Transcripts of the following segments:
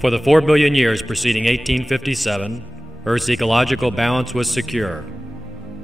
For the 4 billion years preceding 1857, Earth's ecological balance was secure.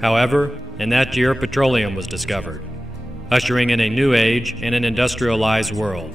However, in that year, petroleum was discovered, ushering in a new age and an industrialized world.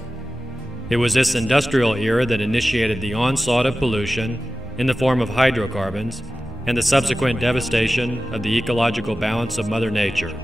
It was this industrial era that initiated the onslaught of pollution in the form of hydrocarbons and the subsequent devastation of the ecological balance of Mother Nature.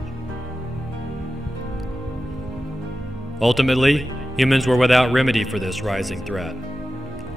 Ultimately, humans were without remedy for this rising threat.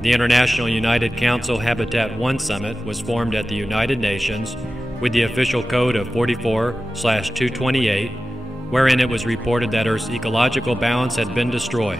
The International United Council Habitat 1 Summit was formed at the United Nations with the official code of 44-228, wherein it was reported that Earth's ecological balance had been destroyed.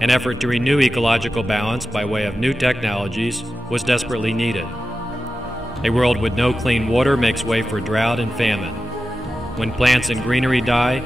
An effort to renew ecological balance by way of new technologies was desperately needed. A world with no clean water makes way for drought and famine. When plants and greenery die,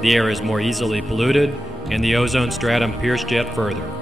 the air is more easily polluted and the ozone stratum pierced yet further.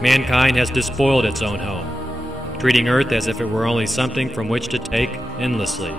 Mankind has despoiled its own home, treating Earth as if it were only something from which to take endlessly.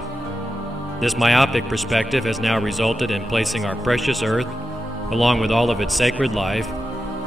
This myopic perspective has now resulted in placing our precious Earth, along with all of its sacred life,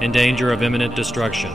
in danger of imminent destruction.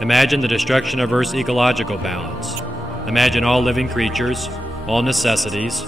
Imagine the destruction of Earth's ecological balance. Imagine all living creatures, all necessities,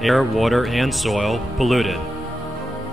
air, water, and soil polluted.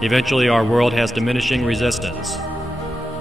Eventually, our world has diminishing resistance.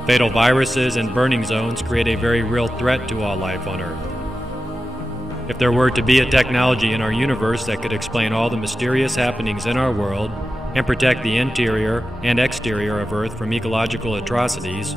Fatal viruses and burning zones create a very real threat to all life on Earth. If there were to be a technology in our universe that could explain all the mysterious happenings in our world and protect the interior and exterior of Earth from ecological atrocities,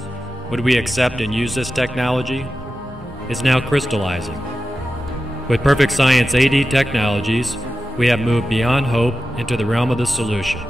would we accept and use this technology? It's now crystallizing. With Perfect Science AD technologies, we have moved beyond hope into the realm of the solution.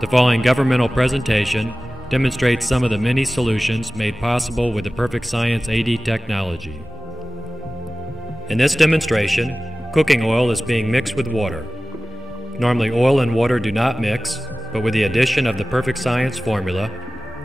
The following governmental presentation demonstrates some of the many solutions made possible with the Perfect Science AD technology. In this demonstration, cooking oil is being mixed with water. Normally oil and water do not mix, but with the addition of the Perfect Science formula,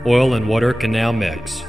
oil and water can now mix.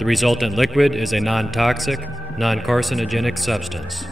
The resultant liquid is a non-toxic, non-carcinogenic substance.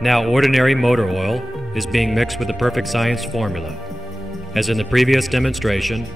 Now ordinary motor oil is being mixed with the Perfect Science formula. As in the previous demonstration,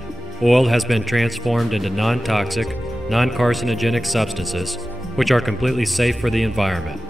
oil has been transformed into non-toxic, non-carcinogenic substances which are completely safe for the environment.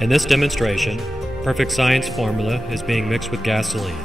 In this demonstration, Perfect Science formula is being mixed with gasoline.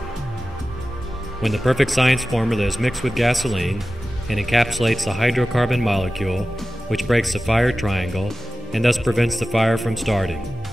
When the Perfect Science formula is mixed with gasoline, it encapsulates the hydrocarbon molecule, which breaks the fire triangle and thus prevents the fire from starting.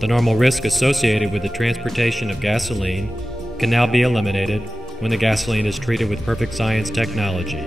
The normal risk associated with the transportation of gasoline can now be eliminated when the gasoline is treated with Perfect Science technology.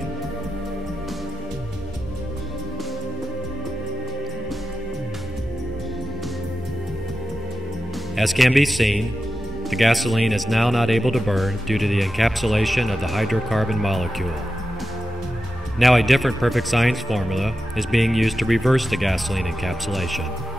As can be seen, the gasoline is now not able to burn due to the encapsulation of the hydrocarbon molecule. Now a different Perfect Science formula is being used to reverse the gasoline encapsulation.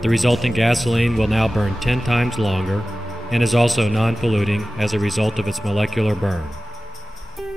The resulting gasoline will now burn 10 times longer and is also non-polluting as a result of its molecular burn.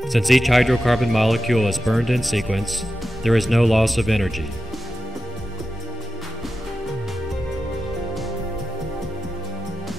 Since each hydrocarbon molecule is burned in sequence, there is no loss of energy.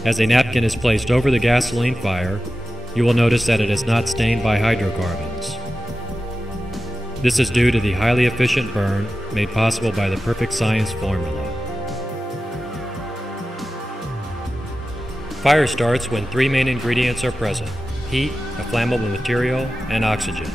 As a napkin is placed over the gasoline fire, you will notice that it is not stained by hydrocarbons. This is due to the highly efficient burn made possible by the Perfect Science formula. Fire starts when three main ingredients are present heat, a flammable material, and oxygen.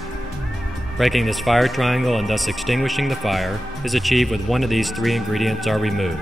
Breaking this fire triangle and thus extinguishing the fire is achieved when one of these three ingredients are removed.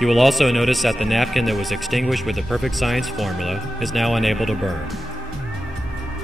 You will also notice that the napkin that was extinguished with the Perfect Science formula is now unable to burn.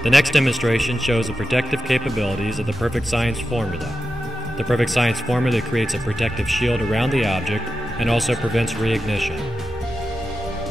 The next demonstration shows the protective capabilities of the Perfect Science formula. The Perfect Science formula creates a protective shield around the object and also prevents reignition.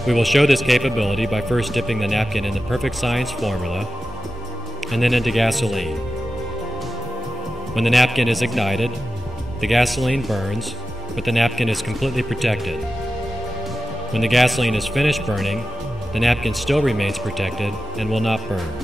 We will show this capability by first dipping the napkin in the Perfect Science formula and then into gasoline. When the napkin is ignited, the gasoline burns but the napkin is completely protected. When the gasoline is finished burning, the napkin still remains protected and will not burn.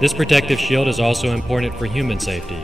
This protective shield is also important for human safety.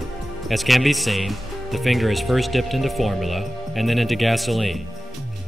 As can be seen, the finger is first dipped into formula and then into gasoline,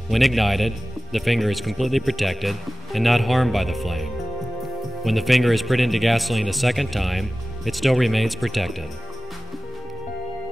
When ignited, the finger is completely protected and not harmed by the flame. When the finger is put into gasoline a second time, it still remains protected.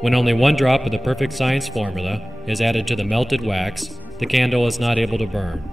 When only one drop of the perfect science formula is added to the melted wax, the candle is not able to burn.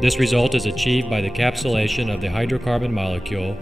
This result is achieved by the capsulation of the hydrocarbon molecule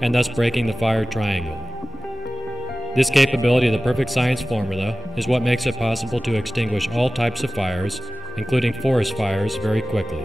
and thus breaking the fire triangle. This capability of the perfect science formula is what makes it possible to extinguish all types of fires, including forest fires, very quickly.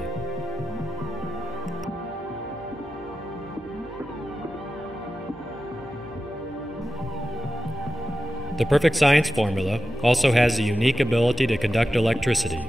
The perfect science formula also has the unique ability to conduct electricity.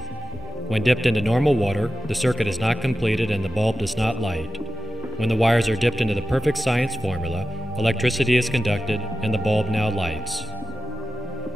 When dipped into normal water, the circuit is not completed and the bulb does not light. When the wires are dipped into the perfect science formula, electricity is conducted and the bulb now lights.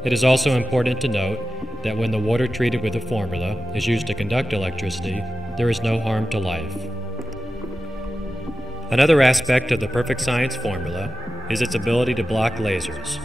It is also important to note that when the water treated with the formula is used to conduct electricity, there is no harm to life. Another aspect of the perfect science formula is its ability to block lasers.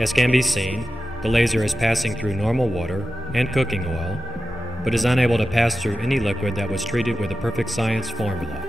As can be seen, the laser is passing through normal water and cooking oil, but is unable to pass through any liquid that was treated with the perfect science formula.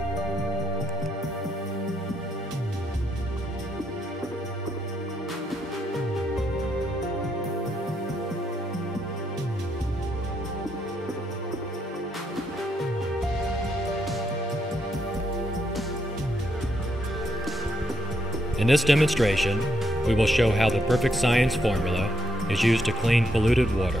In this demonstration, we will show how the perfect science formula is used to clean polluted water.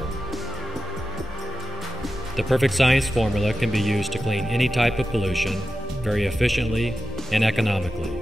The perfect science formula can be used to clean any type of pollution very efficiently and economically.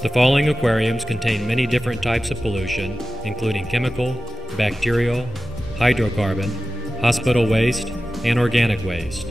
The following aquariums contain many different types of pollution, including chemical, bacterial, hydrocarbon, hospital waste, and organic waste.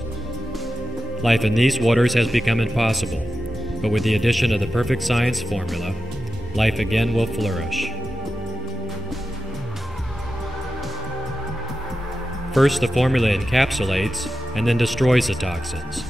Life in these waters has become impossible but with the addition of the perfect science formula, life again will flourish. First, the formula encapsulates and then destroys the toxins.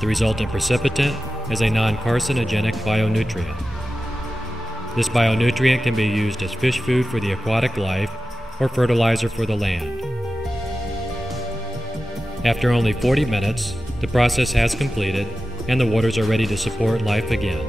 The resultant precipitant is a non-carcinogenic bionutrient. This bionutrient can be used as fish food for the aquatic life or fertilizer for the land. After only 40 minutes, the process has completed and the waters are ready to support life again.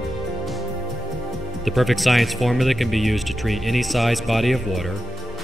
The perfect science formula can be used to treat any size body of water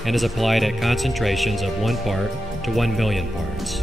and is applied at concentrations of 1 part to 1 million parts.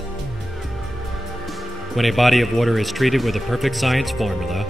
When a body of water is treated with the perfect science formula,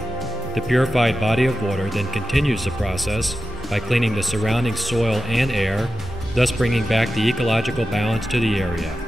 the purified body of water then continues the process by cleaning the surrounding soil and air, thus bringing back the ecological balance to the area.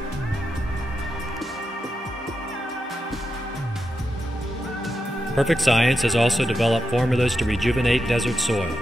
Perfect Science has also developed formulas to rejuvenate desert soil.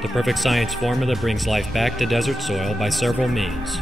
The Perfect Science formula brings life back to desert soil by several means.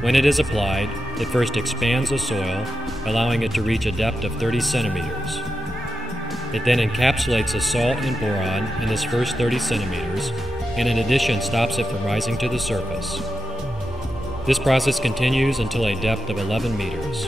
When it is applied, it first expands the soil, allowing it to reach a depth of 30 centimeters. It then encapsulates the salt and boron in this first 30 centimeters, and in addition stops it from rising to the surface. This process continues until a depth of 11 meters.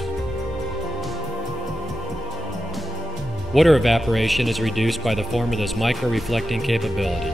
Water evaporation is reduced by the formula's micro-reflecting capability.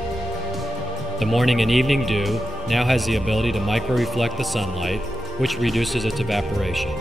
The morning and evening dew now has the ability to micro-reflect the sunlight, which reduces its evaporation.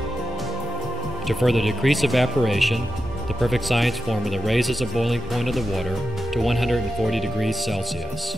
To further decrease evaporation, the Perfect Science formula raises the boiling point of the water to 140 degrees Celsius.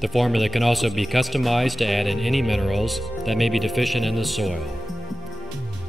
The formula can also be customized to add in any minerals that may be deficient in the soil.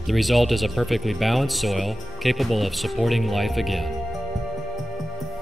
The result is a perfectly balanced soil capable of supporting life again.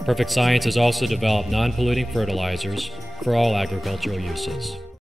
Perfect Science has also developed non-polluting fertilizers for all agricultural uses.